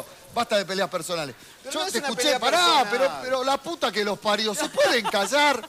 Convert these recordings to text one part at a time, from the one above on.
diciendo, basta de peleas personales. Pero Yo no es te una escuché, pelea pará, pero, pero la puta que los parió, ¿se pueden callar?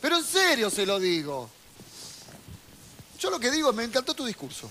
Pero en serio se lo digo. Yo lo que digo, me encantó tu discurso.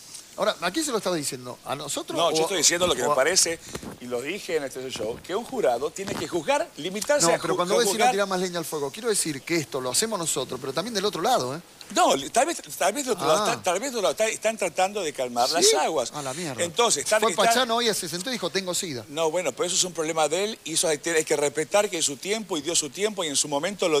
Ahora, ¿a quién se lo estaba diciendo? ¿A nosotros? No, o- yo estoy diciendo lo que o me parece, y lo dije en este show, que un jurado tiene que juzgar, limitarse No, a pero ju- cuando decís no tirar más leña al fuego, quiero decir que esto lo hacemos nosotros, pero también del otro lado, ¿eh? No, tal vez, tal vez, lo, lo Ah. están, tal vez lo está- están tratando de calmar ¿Sí? las aguas. A la mierda. Entonces, están, Fue están- Pachano hoy, se sentó y dijo, tengo sida. No, bueno, pero eso es un problema de él y eso hay, hay que respetar que en su tiempo y dio su tiempo y en su momento lo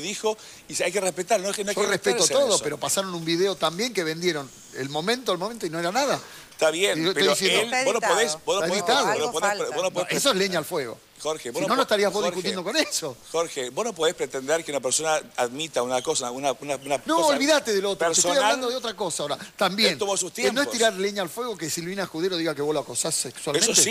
dijo y hay que respetar, no es que no hay Yo que respeto todo, pero pasaron un video también que vendieron el momento, el momento y no era nada. Está bien, pero diciendo- él, vos no podés, vos no podés, vos no podés- vos no podés- Eso es leña al fuego. Jorge, vos Si no, estarías vos Jorge, discutiendo con eso. Jorge, vos no podés pretender que una persona admita una cosa, una, una, una No, olvídate del otro, te estoy personal. hablando de otra cosa ahora. También, sus que no es tirar leña al fuego que Silvina Escudero diga que vos lo acosás sexualmente. Eso sí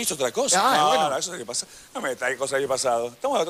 es otra cosa. Ah, no, bueno. no, eso es lo que pasa. No me traes cosas del pasado. Estamos.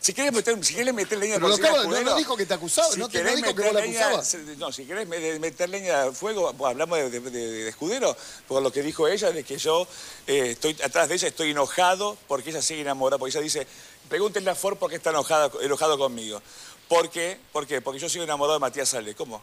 Si quieres meter, si meter leña lo acabo de- no- no dijo que te acusaba, no te- no querés dijo que vos acusabas. se- No, si querés me- meter leña al fuego, pues, hablamos de, de- de- de Escudero, por lo que dijo ella, de que yo eh, estoy atrás de ella, estoy enojado porque ella sigue enamorada, porque ella dice, pregúntenle a Ford por qué está enojada, enojado conmigo. ¿Por qué? ¿Por qué? Porque yo sigo enamorado de Matías Sale. ¿Cómo?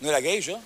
¿No era gay yo?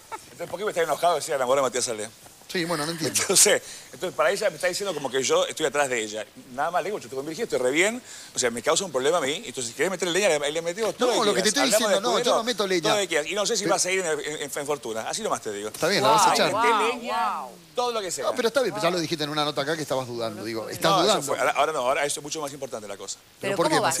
Entonces, ¿por qué me está enojado de ser enamorado de Matías Sale? Sí, bueno, no entiendo. Entonces, entonces, para ella me está diciendo como que yo estoy atrás de ella. Nada más le digo, yo estoy con Virginia, estoy re bien. O sea, me causa un problema a mí. Entonces, si querés meterle leña, le, le metemos todo No, lo que te estoy Hablamos diciendo, no, yo no meto leña. todo que. Y no sé si Pero- vas a ir en, en- en Fortuna. Así nomás te digo. Está bien, la vas a echar. Wow, leña, wow. todo lo que sea. No, pero está bien, ya lo dijiste en una nota acá que estabas dudando. Digo, estás No, dudando. fue. Ahora, ahora no, ahora eso es mucho más importante la cosa. ¿Pero Pero por qué ¿cómo es más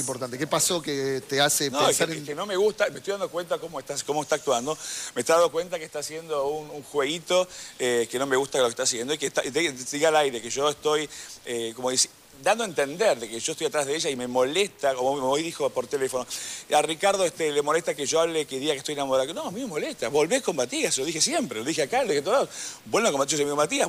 importante? ¿Qué pasó que te hace No, es que, en...? es que no me gusta, me estoy dando cuenta cómo está, cómo está actuando. Me está dando cuenta que está haciendo un, un jueguito eh, que no me gusta lo que está haciendo y que al aire que yo estoy, eh, como dice, dando a entender de que yo estoy atrás de ella y me molesta, como hoy dijo por teléfono, a Ricardo este, le molesta que yo hable, que diga que estoy enamorado. No, a mí me molesta. Volvés con Matías, lo dije siempre, lo dije acá, lo dije a todos lados. Vuelvo con Matías, yo Matías,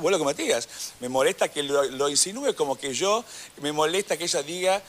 vuelvo con Matías. Me molesta que lo insinúe como que yo, me molesta que ella diga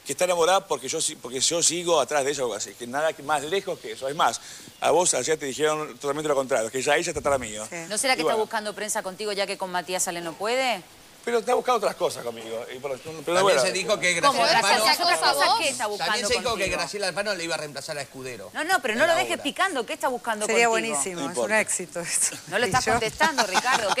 que está enamorada porque yo, porque yo sigo atrás de ella o algo así. Que nada que más lejos que eso. Es más, a vos ayer te dijeron totalmente lo contrario, que ya ella está atrás mío. ¿No será que Y está bueno, buscando prensa contigo ya que con Matías Sale no puede? Pero está buscando otras cosas conmigo. Y por- pero También bueno, se dijo que ¿Cómo? Graciela Gracias Alfano... a otra vos? cosa que está buscando También se dijo que contigo? Graciela Alfano le iba a reemplazar a Escudero. No, no, pero no en lo la dejes obra. picando. ¿Qué está buscando Sería contigo? buenísimo, No es un importa. éxito esto. No lo Y estás yo- contestando, Ricardo. ¿Qué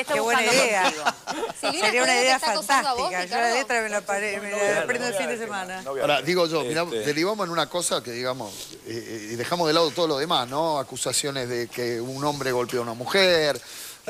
está Qué buena buscando idea. contigo? Sería una idea fantástica. Yo la Ricardo. letra me la, pare- me la aprendo el fin de semana. no voy a- Ahora, digo yo, mirá, Este, derivamos en una cosa que, digamos, eh, eh, y dejamos de lado todo lo demás, ¿no? Acusaciones de que un hombre golpeó a una mujer,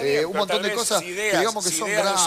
bien, un montón de cosas que digamos que son graves.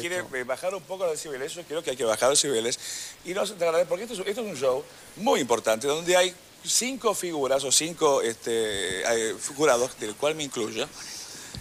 Quiere, eh, bajar un poco los decibeles, yo creo que hay que bajar los decibeles. Y no porque esto es, esto es un show muy importante, donde hay cinco figuras o cinco este, eh, jurados, del cual me incluyo,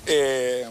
eh,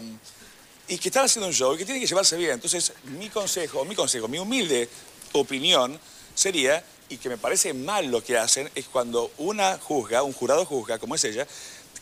y que están haciendo un show y que tienen que llevarse bien. Entonces, mi consejo, mi consejo, mi humilde opinión sería, y que me parece mal lo que hacen, es cuando una juzga, un jurado juzga, como es ella,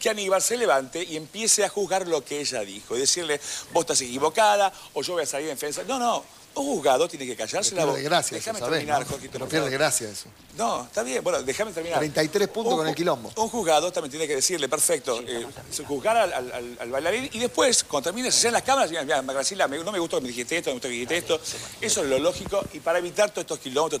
que Aníbal se levante y empiece a juzgar lo que ella dijo y decirle, vos estás equivocada o yo voy a salir en defensa. No, no, un juzgado tiene que callarse la boca. Gracia Déjame terminar, no? Pero pierde gracia eso. No, está bien, bueno, déjame terminar. 33 puntos Un con el quilombo. Un juzgado también tiene que decirle, perfecto, eh, juzgar al, al- al- al bailarín y después, cuando termine, se hacen las cámaras y mira, mira, Graciela, no me gustó que me dijiste esto, no me gustó que dijiste esto. Eso es lo lógico y para evitar todos estos quilombos, todos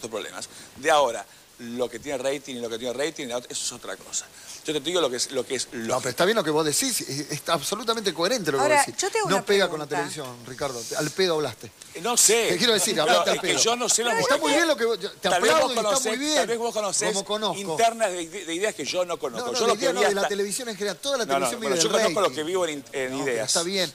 estos problemas. De ahora, lo que tiene rating y lo que tiene rating, eso es otra cosa. Yo te digo lo que es, lo que es No, lógico. pero está bien lo que vos decís, es, es absolutamente coherente lo que Ahora, vos decís. yo te hago no una pega con la pregunta. televisión, Ricardo. Al pedo hablaste. No sé. Te quiero decir, No, hablaste al es que pedo. yo no sé los Está muy bien lo que vos... Te Tal vez, aplaudo vos y está conocés, muy bien. tal vez vos conocés Como conozco. internas de, de ideas que yo no conozco. No, no, yo lo que no, vi de la hasta- televisión en general. Toda la No, no, televisión bueno, vive yo del conozco lo rating. que vivo en, en No, ideas. Está bien.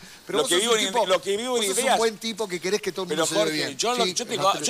Pero lo, vos que vivo en, lo que vivo en ideas. un buen tipo que querés que todo el mundo se bien. yo, lo-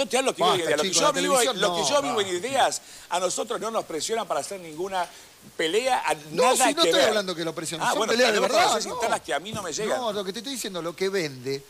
te, hablo lo que vivo en ideas. Lo que yo vivo, lo que no, en ideas, a nosotros no nos presionan para hacer ninguna pelea, a No, nada si no que estoy ver. hablando que lo presionen, Ah, son bueno, peleas de verdad. no. que a mí no me llegan. No, lo que te estoy diciendo, lo que vende.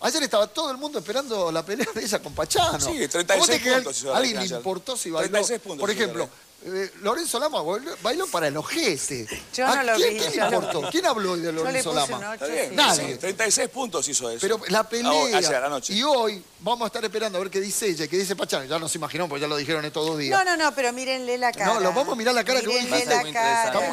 Ayer estaba todo el mundo esperando la pelea de ella con Pachano. Sí, ¿A vos 36 te crees- puntos hizo ¿A alguien le importó si bailó? 36 puntos Por ejemplo. Eh, Lorenzo Lama bailó, para el ojete. Yo ¿A no lo quién, vi, ¿Quién yo no importó? ¿Quién habló hoy de Yo le Lorenzo puse Lama? sí. Nadie. sí, 36 puntos hizo eso. Pero la Ah, pelea. ayer, anoche. Y hoy vamos a estar esperando a ver qué dice ella qué dice Pachano. Ya nos imaginamos, porque ya lo dijeron estos dos días. No, no, no, pero mírenle la cara. No, lo vamos a mirar la cara que vos Mírenle dijiste. la Muy cara. Está muy Eso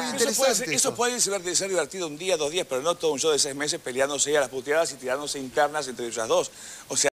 puede, interesante ser, eso. eso puede ser, ser divertido un día, dos días, pero no todo un show de seis meses peleándose a las puteadas y tirándose internas entre ellas dos. O sea,